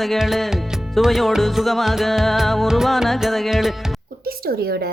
கதைகள் சுவையோடு சுகமாக உருவான கதைகள் குட்டி ஸ்டோரியோட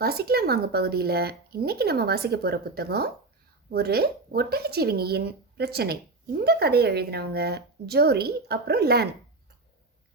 வாசிக்கலாம் வாங்க பகுதியில் இன்னைக்கு நம்ம வாசிக்க போகிற புத்தகம் ஒரு ஒட்டகச்சிவிங்கியின் பிரச்சனை. இந்த கதையை எழுதினவங்க ஜோரி அப்புறம் லேன்.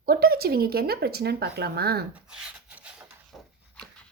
ஒட்டகச்சிவிங்கிக்கு என்ன பிரச்சனைன்னு பார்க்கலாமா?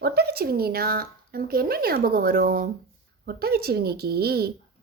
ஒட்டகச்சிவிங்கினா நமக்கு என்ன ஞாபகம் வரும்? ஒட்டகச்சிவிங்கிக்கு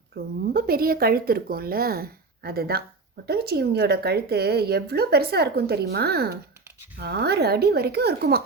ரொம்ப பெரிய கழுத்து இருக்கும்ல அதுதான். ஒட்டகச்சிவிங்கியோட கழுத்து எவ்வளோ பெருசாக இருக்கும் தெரியுமா? ஆறு அடி வரைக்கும் இருக்குமா?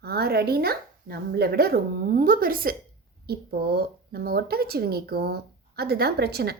ஆறு அடினா நம்மளை விட ரொம்ப பெருசு. இப்போது நம்ம ஒட்டகச்சிவிங்கிக்கும் அதுதான் பிரச்சனை.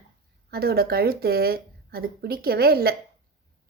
அதோட கழுத்து அதுக்கு பிடிக்கவே இல்லை.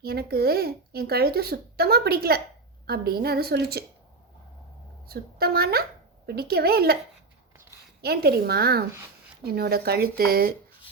எனக்கு என் கழுத்து சுத்தமாக பிடிக்கல அப்படின்னு அது சொல்லுச்சு. சுத்தமானா பிடிக்கவே இல்லை. ஏன் தெரியுமா? என்னோட கழுத்து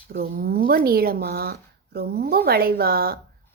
ரொம்ப நீளமாக ரொம்ப வளைவா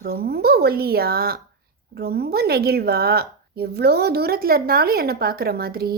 ரொம்ப ஒல்லியா ரொம்ப நெகிழ்வா எவ்வளோ தூரத்தில் இருந்தாலும் என்னை பார்க்குற மாதிரி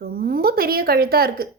ரொம்ப பெரிய கழுத்தாக இருக்குது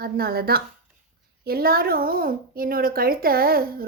அதனால தான் எல்லாரும் என்னோட கழுத்தை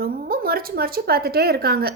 ரொம்ப முறைச்சி முறைச்சி பார்த்துட்டே இருக்காங்க.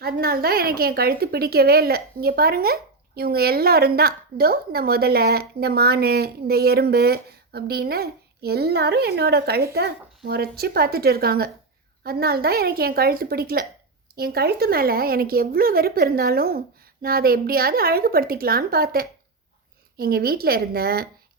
அதனால தான் எனக்கு என் கழுத்து பிடிக்கவே இல்லை. இங்கே பாருங்க இவங்க எல்லாரும் தான். இதோ இந்த முதலை இந்த மான் இந்த எறும்பு அப்படின்னு எல்லாரும் என்னோட கழுத்தை முறைச்சி பார்த்துட்டு இருக்காங்க. அதனால தான் எனக்கு என் கழுத்து பிடிக்கல. என் கழுத்து மேலே எனக்கு எவ்வளோ வெறுப்பு இருந்தாலும் நான் அதை எப்படியாவது அழகுபடுத்திக்கலான்னு பார்த்தேன். எங்கள் வீட்டில் இருந்த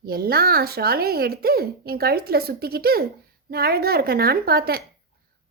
எல்லா ஷாலையும் எடுத்து என் கழுத்தில் சுற்றிக்கிட்டு நான் அழகாக இருக்கேனான்னு பார்த்தேன்.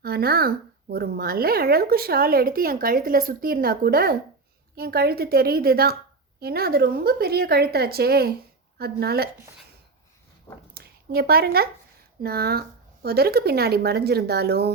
ஆனால் ஒரு மலை அளவுக்கு ஷால் எடுத்து என் கழுத்தில் சுற்றி இருந்தா கூட என் கழுத்து தெரியுது தான் ஏன்னா அது ரொம்ப பெரிய கழுத்தாச்சே. அதனால. இங்கே பாருங்கள் நான் உதருக்கு பின்னாடி மறைஞ்சிருந்தாலும்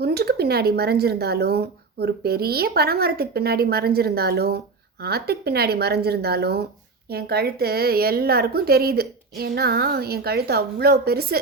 குன்றுக்கு பின்னாடி மறைஞ்சிருந்தாலும் ஒரு பெரிய பனைமரத்துக்கு பின்னாடி மறைஞ்சிருந்தாலும் ஆற்றுக்கு பின்னாடி மறைஞ்சிருந்தாலும் என் கழுத்து எல்லாருக்கும் தெரியுது. ஏன்னா என் கழுத்து அவ்வளோ பெருசு.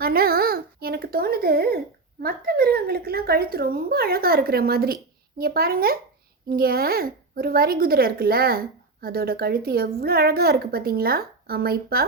ஆனால் எனக்கு தோணுது மற்ற மிருகங்களுக்கெல்லாம் கழுத்து ரொம்ப அழகாக இருக்கிற மாதிரி. இங்கே பாருங்கள் இங்கே ஒரு வரி குதிரை இருக்குல்ல அதோட கழுத்து எவ்வளோ அழகாக இருக்குது பார்த்தீங்களா அமைப்பா.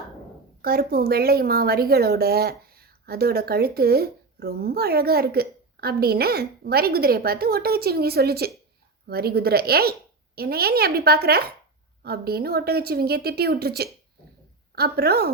கருப்பும் வெள்ளையுமா வரிகளோட அதோட கழுத்து ரொம்ப அழகாக இருக்குது அப்படின்னு வரி குதிரையை பார்த்து ஒட்டகச்சிவிங்கி சொல்லிச்சு. வரி குதிரை ஏய் என்ன ஏன் நீ அப்படி பார்க்குற? அப்படின்னு ஒட்டகச்சிவிங்கிய திட்டி விட்டுருச்சு. அப்புறம்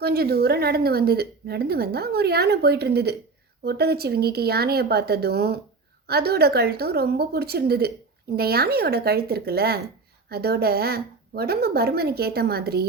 கொஞ்சம் தூரம் நடந்து வந்தது. நடந்து வந்தால் அங்கே ஒரு யானை போயிட்டு இருந்தது ஒட்டகச்சிவிங்கிக்கு யானையை பார்த்ததும் அதோட கழுத்தும் ரொம்ப பிடிச்சிருந்தது. இந்த யானையோட கழுத்து இருக்குல்ல அதோட உடம்பு பருமனுக்கு ஏற்ற மாதிரி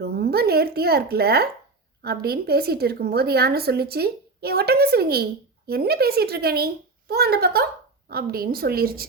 ரொம்ப நேர்த்தியாக இருக்குல்ல அப்படின்னு பேசிகிட்டு இருக்கும்போது யானை சொல்லிச்சு ஏ ஒட்டக சிவிங்கி என்ன பேசிகிட்டு இருக்க நீ? போ அந்த பக்கம். அப்படின்னு சொல்லிருச்சு.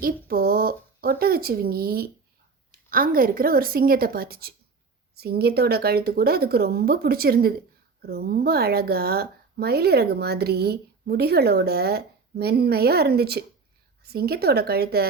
இப்போது ஒட்டகச்சிவிங்கி அங்கே இருக்கிற ஒரு சிங்கத்தை பார்த்துச்சு. சிங்கத்தோட கழுத்து கூட அதுக்கு ரொம்ப பிடிச்சிருந்தது. ரொம்ப அழகாக மயிலிறகு மாதிரி முடிகளோட மென்மையாக இருந்துச்சு. சிங்கத்தோட கழுத்தை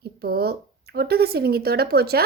இப்போது ஒட்டக சிவிங்கி தொட போச்சா?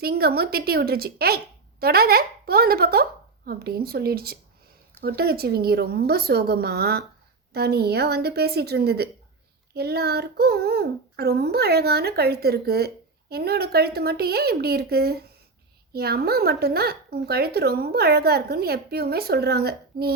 சிங்கமும் திட்டி விட்டுருச்சு. ஏய் தொடாத. போ அந்த பக்கம். அப்படின்னு சொல்லிடுச்சு. ஒட்டகச்சிவிங்கி ரொம்ப சோகமாக தனியாக வந்து பேசிகிட்டு இருந்தது. எல்லாருக்கும் ரொம்ப அழகான கழுத்து இருக்குது என்னோடய கழுத்து மட்டும் ஏன் இப்படி இருக்குது என் அம்மா மட்டும்தான் உன் கழுத்து ரொம்ப அழகாக இருக்குன்னு எப்பயுமே சொல்கிறாங்க நீ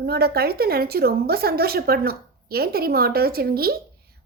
உன்னோட கழுத்தை நினச்சி ரொம்ப சந்தோஷப்படணும். ஏன் தெரியுமா ஒட்டகச்சிவிங்கி?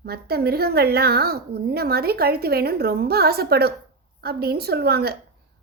மற்ற மிருகங்கள்லாம் உன்ன மாதிரி கழுத்து வேணும்னு ரொம்ப ஆசைப்படும் அப்படின்னு சொல்லுவாங்க.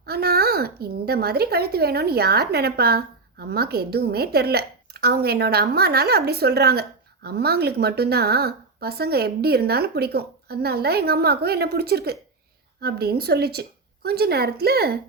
ஆனால் இந்த மாதிரி கழுத்து வேணும்னு யார் நினப்பா? அம்மாவுக்கு எதுவுமே தெரில. அவங்க என்னோட அம்மானால அப்படி சொல்கிறாங்க அம்மாங்களுக்கு மட்டும்தான் பசங்க எப்படி இருந்தாலும் பிடிக்கும். அதனால தான் எங்கள் அம்மாவுக்கும் என்ன பிடிச்சிருக்கு அப்படின்னு சொல்லிச்சு. கொஞ்ச நேரத்தில்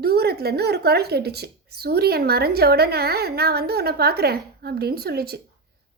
தூரத்துலேருந்து ஒரு குரல் கேட்டுச்சு. சூரியன் மறைஞ்ச உடனே நான் வந்து உன்னை பார்க்குறேன் அப்படின்னு சொல்லிச்சு.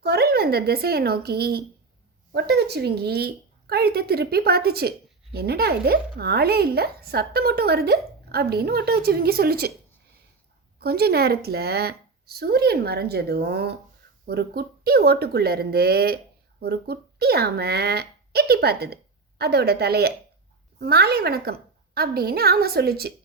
குரல் வந்த திசையை நோக்கி ஒட்டகச்சிவிங்கி கழுத்தை திருப்பி பார்த்துச்சு. என்னடா இது? ஆளே இல்லை. சத்தம் மட்டும் வருது அப்படின்னு ஒட்டகச்சிவிங்கி சொல்லுச்சு. கொஞ்ச நேரத்தில் சூரியன் மறைஞ்சதும் ஒரு குட்டி ஓட்டுக்குள்ளேருந்து ஒரு குட்டி ஆமை எட்டி பார்த்தது. அதோட தலைய மாலை வணக்கம் அப்படின்னு ஆமை சொல்லுச்சு.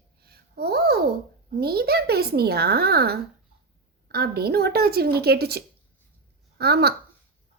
ஓ நீ தான் பேசுனியா? அப்படின்னு ஓட்ட ஒட்டகச்சிவிங்கி கேட்டுச்சு. ஆமாம்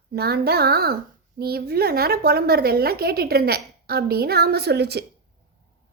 நான் தான் நீ இவ்வளோ நேரம் புலம்புறதெல்லாம் கேட்டுட்டு இருந்தேன் அப்படின்னு ஆமாம் சொல்லுச்சு.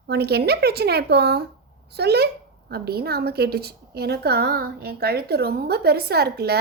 உனக்கு என்ன பிரச்சனை இப்போ? சொல்லு. அப்படின்னு ஆமை கேட்டுச்சு. எனக்கா என் கழுத்து ரொம்ப பெருசாக இருக்குல்ல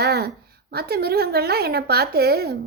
மற்ற மிருகங்கள்லாம் என்னை பார்த்து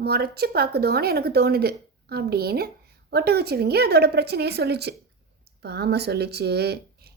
முறைச்சி பார்க்குதோன்னு எனக்கு தோணுது அப்படின்னு ஒட்டகச்சிவிங்கி அதோட பிரச்சனையை சொல்லுச்சு. பாமை சொல்லுச்சு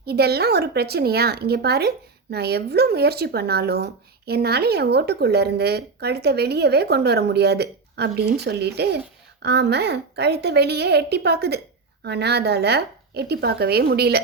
இதெல்லாம் ஒரு பிரச்சனையா? இங்கே பாரு நான் எவ்வளோ முயற்சி பண்ணாலும் என்னால் என் ஓட்டுக்குள்ளேருந்து கழுத்தை வெளியவே கொண்டு வர முடியாது அப்படின்னு சொல்லிட்டு ஆமை கழுத்தை வெளியே எட்டி பார்க்குது. ஆனால் அதால் எட்டி பார்க்கவே முடியல.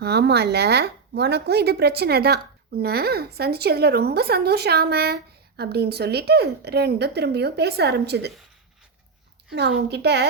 ஆமால. உனக்கும் இது பிரச்சனை தான். உன்னை சந்திச்சதுல ரொம்ப சந்தோஷம் ஆம அப்படின்னு சொல்லிட்டு ரெண்டும் திரும்பியும் பேச ஆரம்பிச்சுது. நான் உன்கிட்ட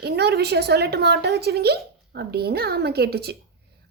இன்னொரு விஷயம் சொல்லட்டுமா ஒட்டகச்சிவிங்கி அப்படின்னு ஆமை கேட்டுச்சு.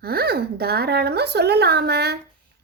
ஆ தாராளமாக சொல்லலாம் ஆமை.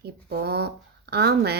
இப்போ ஆமை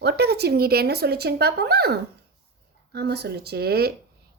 ஒட்டகச்சிவிங்கிட்ட என்ன சொல்லிச்சுன்னு பார்ப்போமா ஆமாம் சொல்லுச்சு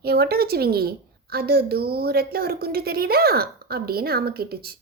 ஏ ஒட்டகச்சிவிங்கி அது தூரத்தில் ஒரு குன்று தெரியுதா? அப்படின்னு ஆமை கேட்டுச்சு.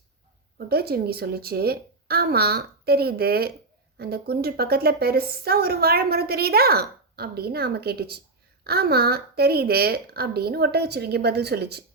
ஒட்டகச்சிவிங்கி சொல்லுச்சு ஆமாம் தெரியுது. அந்த குன்று பக்கத்தில் பெருசாக ஒரு வாழை மரம் தெரியுதா? அப்படின்னு ஆமாம் கேட்டுச்சு. ஆமாம் தெரியுது அப்படின்னு ஒட்டகச்சிவிங்கி பதில் சொல்லுச்சு.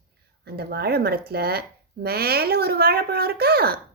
அந்த வாழை மரத்தில் மேலே ஒரு வாழைப்பழம் இருக்கா?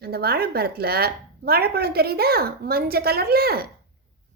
அந்த வாழைப்பழத்தில் வாழைப்பழம் தெரியுதா? மஞ்சள் கலரில்?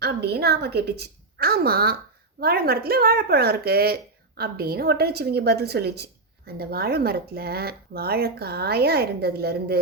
அப்படின்னு ஆமாம் கேட்டுச்சு. ஆமாம் வாழை மரத்தில் வாழைப்பழம் இருக்குது அப்படின்னு ஒட்டகச்சிவிங்க பதில் சொல்லிச்சு. அந்த வாழை மரத்தில் வாழைக்காயாக இருந்ததுலேருந்து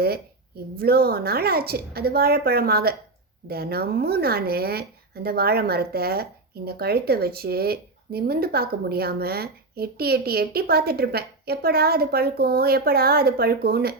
இவ்வளோ நாள் ஆச்சு அது வாழைப்பழமாக. தினமும் நான் அந்த வாழை மரத்தை இந்த கழுத்தை வச்சு நிமிர்ந்து பார்க்க முடியாமல் எட்டி எட்டி எட்டி பார்த்துட்ருப்பேன் எப்படா அது பழுக்கும்? எப்படா அது பழுக்கும்னு.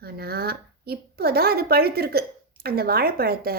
ஆனால் இப்போ தான் அது பழுத்திருக்கு. அந்த வாழைப்பழத்தை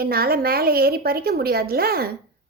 என்னால் மேலே ஏறி பறிக்க முடியாதுல்ல?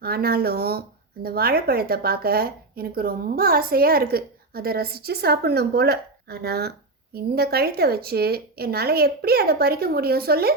ஆனாலும் அந்த வாழைப்பழத்தை பார்க்க எனக்கு ரொம்ப ஆசையாக இருக்குது அதை ரசித்து சாப்பிடணும் போல. ஆனால் இந்த கழுத்தை வச்சு என்னால் எப்படி அதை பறிக்க முடியும் சொல்லு?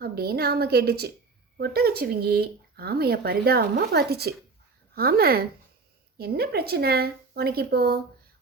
அப்படின்னு ஆமை கேட்டுச்சு. ஒட்டகச்சிவிங்கி ஆமையை பரிதாபமாக பார்த்துச்சு. ஆமை என்ன பிரச்சனை? உனக்கு இப்போ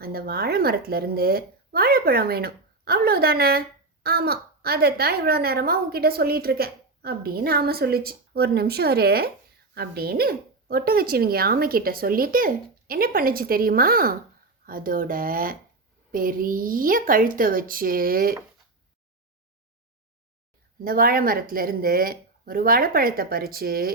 அந்த வாழை மரத்துலேருந்து வாழைப்பழம் வேணும். அவ்வளோதானே ஆமாம் அதைத்தான் இவ்வளோ நேரமாக உங்ககிட்ட சொல்லிட்டு இருக்கேன் அப்படின்னு ஆமை சொல்லிச்சு. ஒரு நிமிஷம் ஒரு அப்படின்னு ஒட்டகச்சிவிங்கி ஆமை கிட்ட சொல்லிட்டு என்ன பண்ணுச்சு தெரியுமா? அதோட பெரிய கழுத்தை வச்சு அந்த வாழை மரத்துலேருந்து ஒரு வாழைப்பழத்தை பறித்து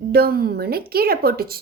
டொம்முன்னு கீழே போட்டுச்சு.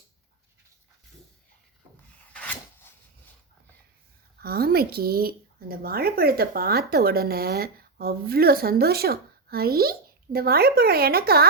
ஆமைக்கு அந்த வாழைப்பழத்தை பார்த்த உடனே அவ்வளோ சந்தோஷம். ஐ இந்த வாழைப்பழம் எனக்கா?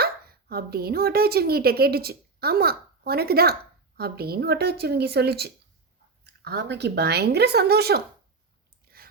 அப்படின்னு ஒட்டவச்சுவங்கிட்ட கேட்டுச்சு. ஆமாம் உனக்கு தான் அப்படின்னு ஒட்டவச்சுவங்கி சொல்லிச்சு. ஆமைக்கு பயங்கர சந்தோஷம்.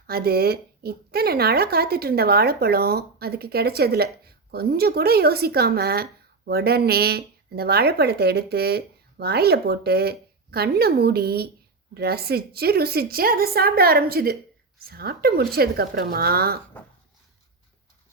அது இத்தனை நாளாக காத்துட்டு இருந்த வாழைப்பழம் அதுக்கு கிடைச்சதுல. கொஞ்சம் கூட யோசிக்காம உடனே அந்த வாழைப்பழத்தை எடுத்து வாயில் போட்டு கண்ணை மூடி ரசித்து ருசிச்சு அதை சாப்பிட ஆரம்பிச்சுது. சாப்பிட்டு முடிச்சதுக்கப்புறமா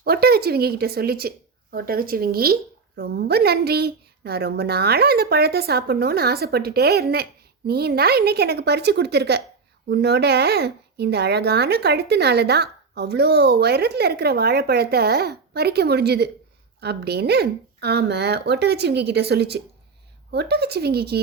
ஒட்டகச்சிவிங்கி கிட்ட சொல்லிச்சு. ஒட்டகச்சிவிங்கி ரொம்ப நன்றி. நான் ரொம்ப நாளாக அந்த பழத்தை சாப்பிட்ணுன்னு ஆசைப்பட்டுட்டே இருந்தேன். நீ தான் இன்னைக்கு எனக்கு பறித்து கொடுத்துருக்க. உன்னோட இந்த அழகான கழுத்துனால தான் அவ்வளோ உயரத்தில் இருக்கிற வாழைப்பழத்தை பறிக்க முடிஞ்சுது. அப்படின்னு ஆமாம் ஒட்டகச்சிவிங்கி கிட்ட சொல்லிச்சு. ஒட்டகச்சிவிங்கிக்கு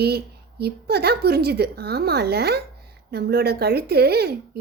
இப்போ தான் புரிஞ்சுது. ஆமால நம்மளோட கழுத்து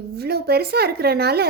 இவ்வளோ பெருசாக இருக்கிறனால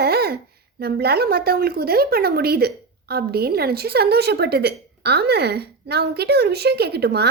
நம்மளால் மற்றவங்களுக்கு உதவி பண்ண முடியுது. அப்படின்னு நினச்சி சந்தோஷப்பட்டது. ஆமாம் நான் உங்ககிட்ட ஒரு விஷயம் கேட்கட்டுமா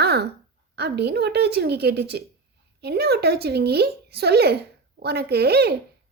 அப்படின்னு ஒட்டகச்சிவிங்கி கேட்டுச்சு. என்ன ஒட்டகச்சிவிங்கி சொல்லு. உனக்கு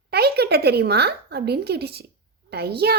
டை கட்ட தெரியுமா? அப்படின்னு கேட்டுச்சு. டையா?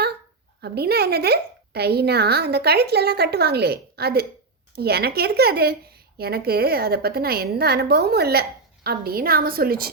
அப்படின்னா என்னது? டைனா அந்த கழுத்துலலாம் கட்டுவாங்களே அது. எனக்கு எதுக்கு அது? எனக்கு அதை பற்றி நான் எந்த அனுபவமும் இல்லை அப்படின்னு ஆமாம் சொல்லுச்சு.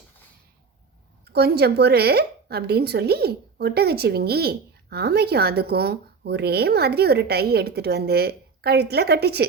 கொஞ்சம் பொறு அப்படின்னு சொல்லி ஒட்டகச்சிவிங்கி ஆமைக்கும் அதுக்கும் ஒரே மாதிரி ஒரு டை எடுத்துட்டு வந்து கழுத்தில் கட்டுச்சு.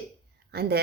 அந்த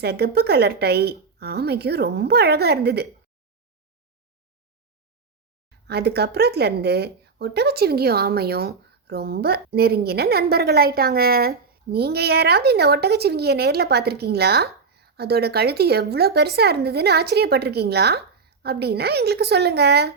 சிகப்பு கலர் டை ஆமைக்கும் ரொம்ப அழகாக இருந்தது. அதுக்கப்புறத்துலேருந்து ஒட்டகச்சிவிங்கியும் ஆமையும் ரொம்ப நெருங்கின நண்பர்களாயிட்டாங்க. நீங்கள் யாராவது இந்த ஒட்டகச்சிவிங்கியை நேரில் பார்த்துருக்கீங்களா? அதோட கழுத்து எவ்வளோ பெருசாக இருந்ததுன்னு ஆச்சரியப்பட்டிருக்கீங்களா? அப்படின்னா எங்களுக்கு சொல்லுங்கள்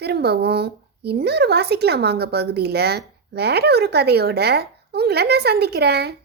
திரும்பவும் இன்னொரு வாசிக்கலாமாங்க பகுதியில்? வேற ஒரு கதையோட உங்களை நான் சந்திக்கிறேன்.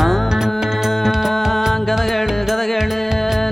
ஆ, கதைகளு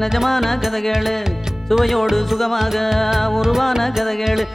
நிஜமான கதைகளு. சுவையோடு சுகமாக உருவான கதைகளு.